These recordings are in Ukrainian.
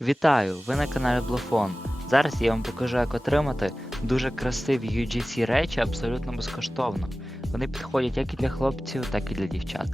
Вітаю! Ви на каналі Блофон. Зараз я вам покажу, як отримати дуже красиві UGC речі абсолютно безкоштовно. Вони підходять як і для хлопців, так і для дівчат.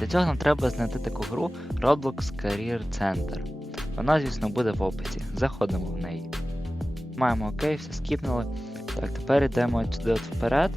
Для цього нам треба знайти таку гру Roblox Career Center. Вона, звісно, буде в описі. Заходимо в неї. Маємо ОК, все скіпнули. Так, тепер йдемо сюди от вперед.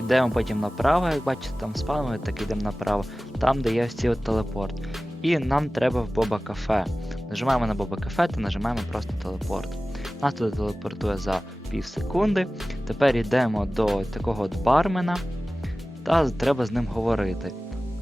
Йдемо потім направо, як бачите, там спавнили, так йдемо направо, там, де є ось цей от телепорт. І нам треба в Боба кафе. Нажимаємо на Боба кафе та нажимаємо просто телепорт. Нас туди телепортує за пів секунди. Тепер йдемо до такого от бармена, та треба з ним говорити.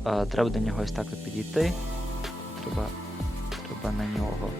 Е, треба до нього ось так от підійти. Треба, треба на нього.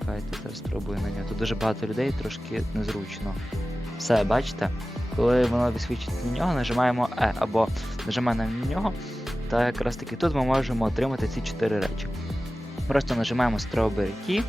Чекайте, зараз спробую на нього. Тут дуже багато людей, трошки незручно. Все, бачите? Коли воно висвічить на нього, нажимаємо E або нажимаємо на нього. Та якраз таки тут ми можемо отримати ці чотири речі. Просто нажимаємо Strawberry Tea.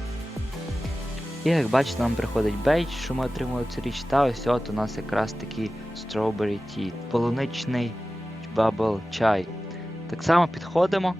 І як бачите, нам приходить бейдж, що ми отримали цю річ, та ось от у нас якраз такий Strawberry Tea, полуничний бабл чай. Так само підходимо,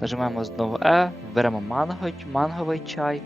нажимаємо знову E, беремо манго, манговий чай.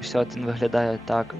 Ось от він виглядає так.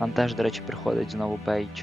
Нам теж, до речі, приходить знову бейдж.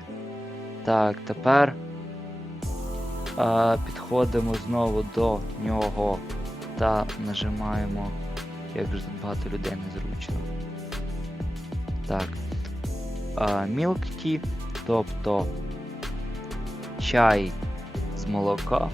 Так, тепер а, підходимо знову до нього та нажимаємо. Як же багато людей незручно. Так. А, milk тобто чай з молока.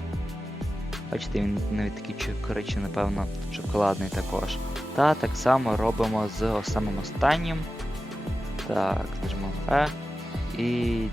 Бачите, він навіть такий чу- напевно, шоколадний також. Та так само робимо з самим останнім. Так, нажмемо E. І.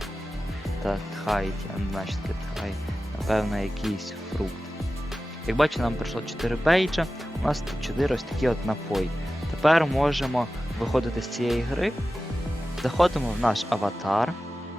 Та тхай, таке тхай. Напевно, якийсь фрукт. Як бачите, нам прийшло 4 бейджа, у нас тут 4 ось такі от напої. Тепер можемо виходити з цієї гри. Заходимо в наш аватар,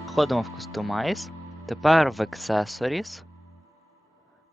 входимо в Customize, тепер в Accessories,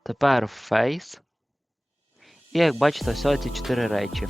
тепер в Face. І як бачите, ось ці 4 речі.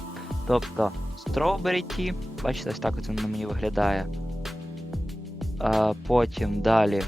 Тобто Strawberry Tea, бачите, ось так він на мені виглядає. А, потім далі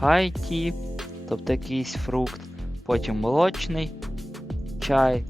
High Tea, тобто якийсь фрукт, потім молочний чай,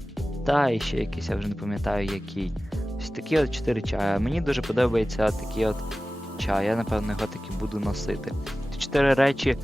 та ще якийсь, я вже не пам'ятаю який. Ось такі от 4 чая. Мені дуже подобається такий от чай, я напевно його таки буду носити. Ці 4 речі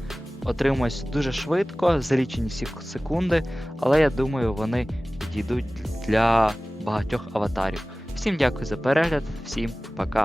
отримуються дуже швидко, за лічені секунди, але я думаю, вони підійдуть для багатьох аватарів. Всім дякую за перегляд, всім пока.